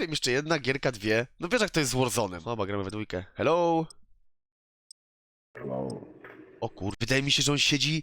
wiem, jeszcze jedna gierka, dwie. No wiesz jak to jest z Warzone'em. Oba gramy we dwójkę. Hello? O kur... Wydaje mi się, że on siedzi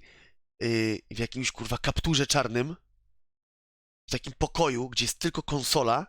yy, w jakimś kurwa kapturze czarnym. W takim pokoju, gdzie jest tylko konsola.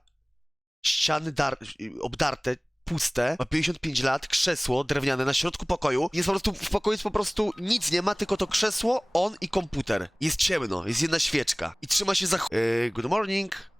Ściany dar... yy, obdarte, puste. Ma 55 lat, krzesło drewniane na środku pokoju. Jest po prostu... W pokoju jest po prostu nic nie ma, tylko to krzesło, on i komputer. Jest ciemno, jest jedna świeczka. I trzyma się za... ch- Yy, good morning.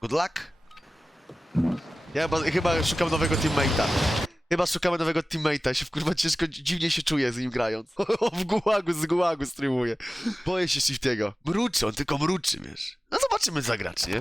Good luck. Ja chyba, chyba szukam nowego teammate'a. Chyba szukamy nowego teammate'a. Się kurwa ciężko, dziwnie się czuję z nim grając. w gułagu, z gułagu streamuje. Boję się Shiftiego. Mruczy, on tylko mruczy, wiesz. No zobaczymy zagrać, nie?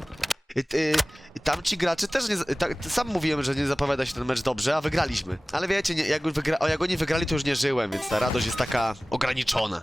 Y, y, tamci gracze też nie... Ta, sam mówiłem, że nie zapowiada się ten mecz dobrze, a wygraliśmy. Ale wiecie, nie, jak, wygra, o, jak oni wygrali, to już nie żyłem, więc ta radość jest taka ograniczona.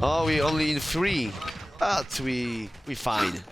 Oh, we only in three. But we... we fine.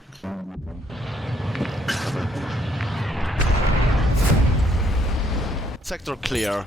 Sector clear.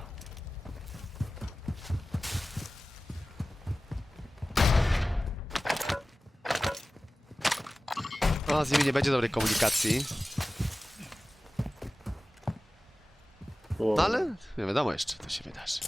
O, z nimi nie będzie dobrej komunikacji. No ale nie wiadomo jeszcze, co się wydarzy.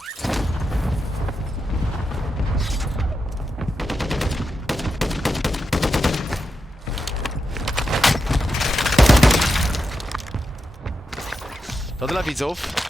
To dla widzów.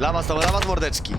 Lawa z lawa z mordeczki.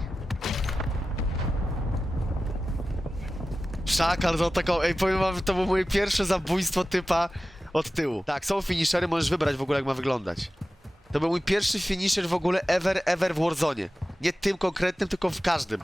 Szakal za taką, ej powiem wam, to było moje pierwsze zabójstwo typa od tyłu. Tak, są finishery, możesz wybrać w ogóle jak ma wyglądać. To był mój pierwszy finisher w ogóle ever, ever w Warzone. Nie tym konkretnym, tylko w każdym,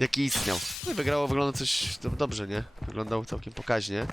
jaki istniał. No i wygrało, wygląda coś do- dobrze, nie? Wyglądał całkiem pokaźnie.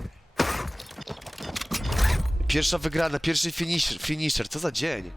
Pierwsza wygrana, pierwszy finisher, finisher, co za dzień.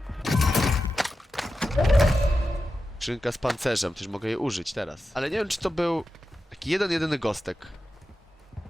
Skrzynka z pancerzem, też mogę jej użyć teraz. Ale nie wiem, czy to był taki jeden, jedyny gostek.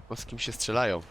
Bo z kim się strzelają.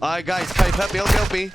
Alright guys, help, help me, help me, help me.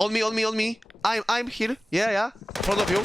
On me, on me, on me. I'm, I'm here. Yeah, yeah. In front of you.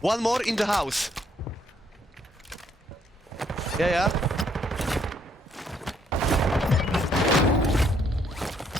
One more in the house. Yeah, yeah.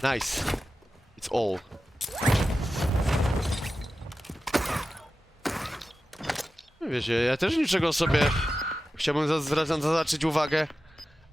Nice. It's all. Wiecie, ja też niczego sobie chciałbym zaznaczyć uwagę,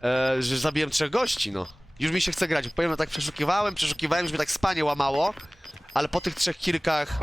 e, że zabiłem trzech gości, no. Już mi się chce grać, powiem, tak przeszukiwałem, przeszukiwałem, już mnie tak spanie łamało, ale po tych trzech kilkach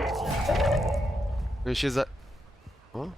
mi się za... O?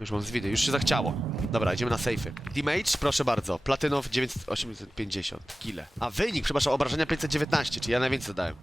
Już mam zwidy, już się zachciało. Dobra, idziemy na safe'y. Damage, proszę bardzo, platynow 9850, kile. A wynik, przepraszam, obrażenia 519, czyli ja najwięcej zadałem.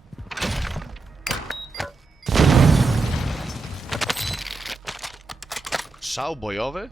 Szał bojowy?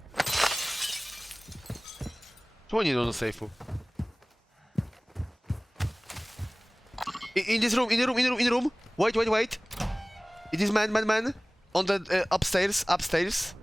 Czemu nie idą do? In, in this room, in the room, in the room, in the room. Wait, wait, wait. It is man, man, man. On the uh, upstairs, upstairs.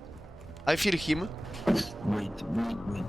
I fear him. Wait, wait, wait, wait.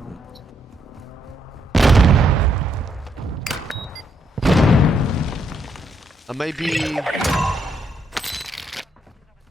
Uh, maybe...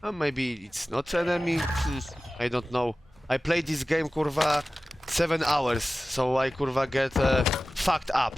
Uh, maybe it's not enemy. Hmm, I don't know. I played this game, kurwa, seven hours, so I, kurwa, get uh, fucked up.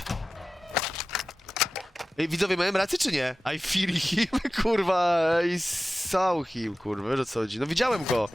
Ej, widzowie, miałem rację czy nie? I feel him, kurwa, I saw him, kurwa, wiesz co chodzi? No widziałem go.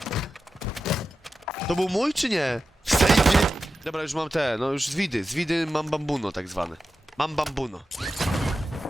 To był mój czy nie? W? Dobra, już mam te, no już z widy, z widy mam bambuno tak zwane. Mam bambuno.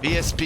BSP.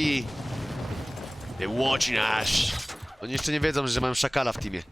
They watching us. Oni jeszcze nie wiedzą, że mam szakala w teamie.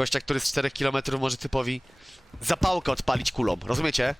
Gościa, który z 4 km może typowi zapałkę odpalić kulą, rozumiecie?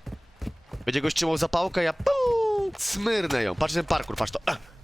Będzie gość trzymał zapałkę, ja pum, smyrnę ją. Patrz ten parkour, patrz to.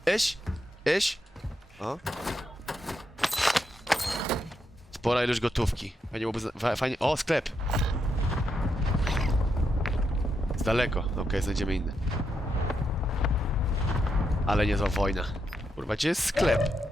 Eś, eś. O. Spora ilość gotówki. Fajnie byłoby... Fajnie... O, sklep! Z daleko. Okej, znajdziemy inny. Ale nie za wojna. Kurwa, gdzie jest sklep?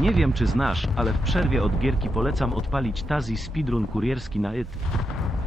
Nie wiem czy znasz, ale w przerwie od gierki polecam odpalić Tazi speedrun kurierski na IT.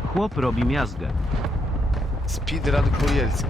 Chłop robi miazgę. Speedrun kurierski.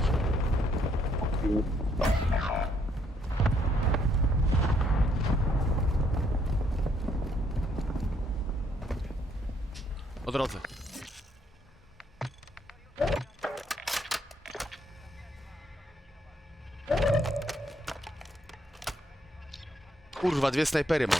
O drodze. Kurwa, dwie snajpery mam.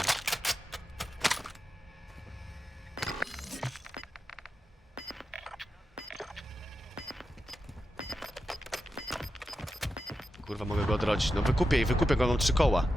Kurwa, mogę go odrodzić. No wykupię i wykupię go, mam trzy koła.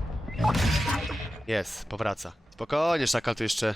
Jest, powraca. Spokojnie, szakal tu jeszcze...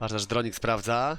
Masz nasz dronik sprawdza.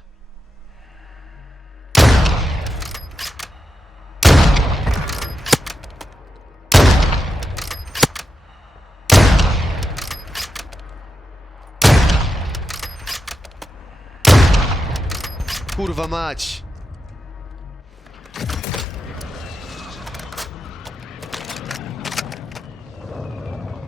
Kurwa mać!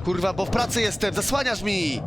Kurwa, bo w pracy jestem, zasłaniasz mi!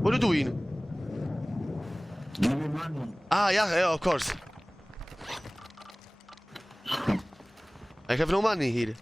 What are you doing? Ah, yeah, yeah, of course. I have no money here.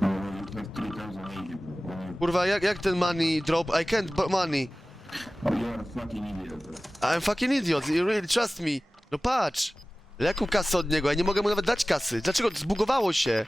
You have 3,080. bro. Kurwa, jak, jak ten money drop? I can't money. A fucking idiot. I'm fucking idiot, you really trust me. No patrz. Jaką kasę od niego? Ja nie mogę mu nawet dać kasy. Dlaczego? Zbugowało się.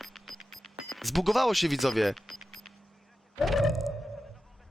Zbugowało się, widzowie.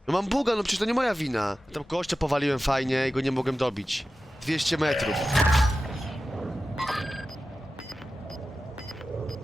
No mam buga, no przecież to nie moja wina. Tam gościa powaliłem fajnie i go nie mogłem dobić. 200 metrów.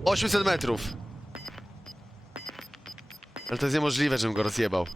800 metrów. Ale to jest niemożliwe, żebym go rozjebał.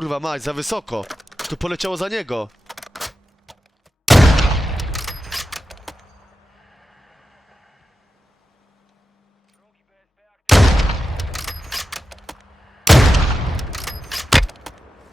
Kurwa mać, za wysoko. To poleciało za niego.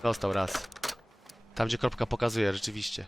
Dostał raz. Tam gdzie kropka pokazuje, rzeczywiście.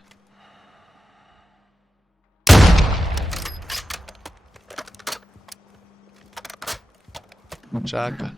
Czaka.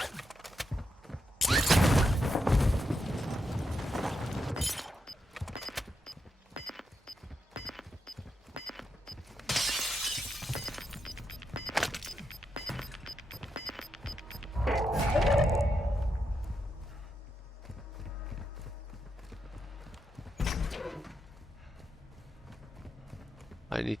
I need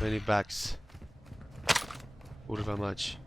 many bags. Kurwa mać.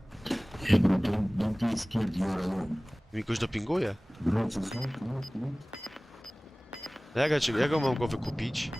Don't, don't be. Mi ktoś dopinguje. Look. Jak ja, mam go wykupić?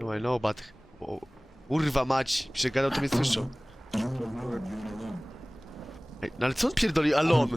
No I know, but... Kurwa mać, przegadał to mnie słyszą. Ej, no ale co on pierdoli alon?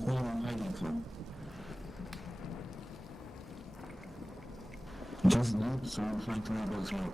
Just look, so find tomorrow as well.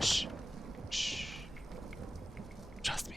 Cii. Trust me.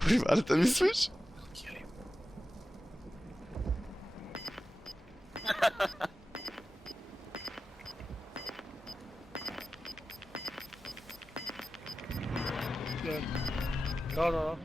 Kurwa, ale to mnie słyszy? No, no.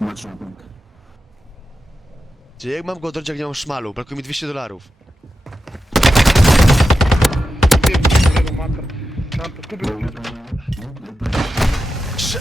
What's your back? Gdzie jak mam go odrodzić, jak nie mam szmalu? Brakuje mi 200 dolarów. Sze-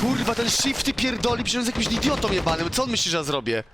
Kurwa, ten shifty pierdoli, przecież on jest jakimś idiotą jebanym. Co on myśli, że ja zrobię?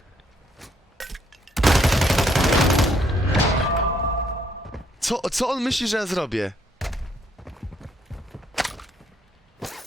Co, co on myśli, że ja zrobię?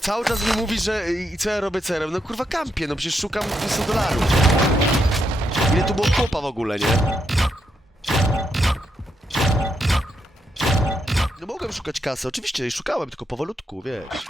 Cały czas mi mówi, że i co ja robię cerem? No kurwa kampię, no przecież szukam 200 dolarów. Ile tu było chłopa w ogóle, nie? No mogłem szukać kasy, oczywiście, i szukałem, tylko powolutku, wiesz.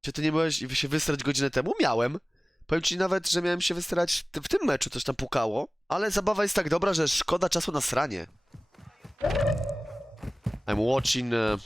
Czy ty nie miałeś się wysrać godzinę temu? Miałem. Powiem ci nawet, że miałem się wysrać t- w tym meczu, coś tam pukało. Ale zabawa jest tak dobra, że szkoda czasu na sranie. I'm watching uh,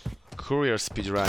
Courier Speedrun.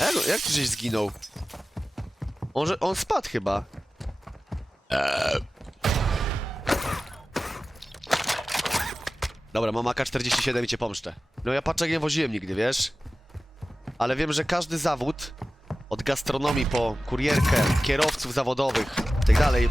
E, no, jak ty żeś zginął? On, on spadł chyba. Eee. Dobra, mam AK-47 i cię pomszczę. No ja paczek nie woziłem nigdy, wiesz? Ale wiem, że każdy zawód, od gastronomii po kurierkę, kierowców zawodowych i tak dalej,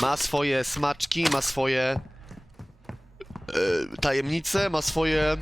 ma swoje smaczki, ma swoje e, tajemnice, ma swoje,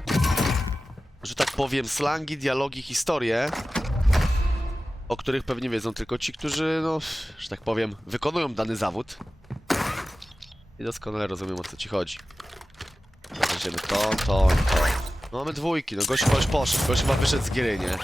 że tak powiem, slangi, dialogi, historie, o których pewnie wiedzą tylko ci, którzy, no, że tak powiem, wykonują dany zawód. I doskonale rozumiem, o co ci chodzi. Weźmiemy to, to to. No mamy dwójki, no gość chyba już poszedł, gość chyba wyszedł z gry, nie?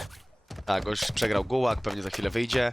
Tak, gość przegrał gułak, pewnie za chwilę wyjdzie.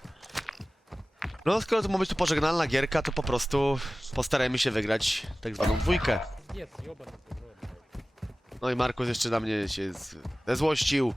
No skoro to ma być tu pożegnalna gierka, to po prostu postarajmy się wygrać tak zwaną dwójkę. Jest, jobany No i Markus jeszcze na mnie się zezłościł.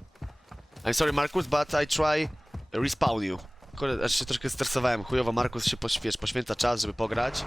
I'm sorry Markus, but I try respawn you. Kurde, aż się troszkę stresowałem, chujowo Markus się poświęca, poświęca czas, żeby pograć.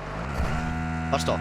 Patrz to.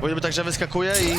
Bo niby tak, że wyskakuje i...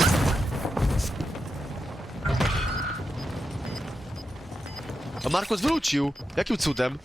A Markus wrócił! Jakim cudem?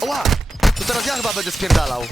Oła! To teraz ja chyba będę spierdalał.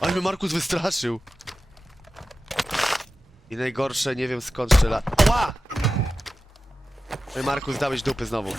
Ale mnie Markus wystraszył. I najgorsze, nie wiem skąd strzela. Ła! No i Markus, dałeś dupy znowu.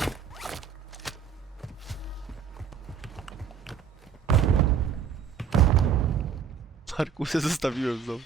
Markusa zostawiłem znowu.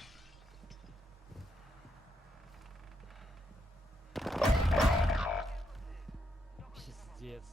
Пиздец.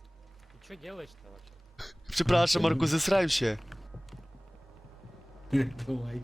Ты что делаешь-то вообще? Przepraszam, Markus, zesrałem się. Bywaj.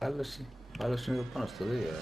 Ależ, ależ mi pan studiuje.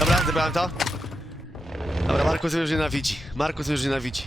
Dobra, zebrałem to. Dobra, Markus już nienawidzi. Markus już nienawidzi.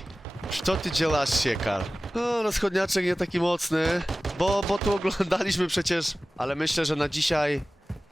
Co ty dzielasz się, Karl? No, rozchodniaczek nie taki mocny, bo, bo tu oglądaliśmy przecież, ale myślę, że na dzisiaj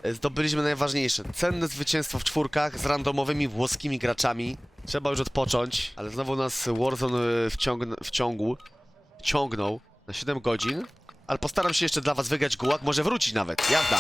e, zdobyliśmy najważniejsze. Cenne zwycięstwo w czwórkach z randomowymi włoskimi graczami. Trzeba już odpocząć, ale znowu nas Warzone e, wciągn wciągł, wciągnął na 7 godzin. Ale postaram się jeszcze dla was wygrać gułak, może wrócić nawet. Jazda.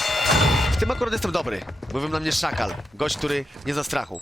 W tym akurat jestem dobry. Mówią na mnie szakal. Gość, który nie za strachu.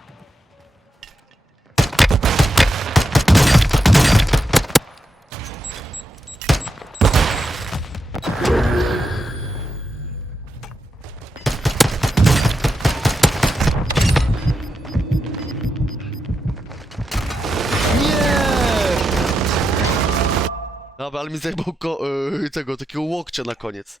Dobra, ale mi zajmował ko- yy, tego, takiego łokcia na koniec.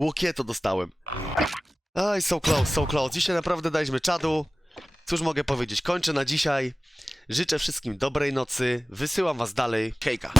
Łokieto dostałem. Aj, so close, so close. Dzisiaj naprawdę daliśmy czadu. Cóż mogę powiedzieć, kończę na dzisiaj. Życzę wszystkim dobrej nocy. Wysyłam was dalej. Hejka.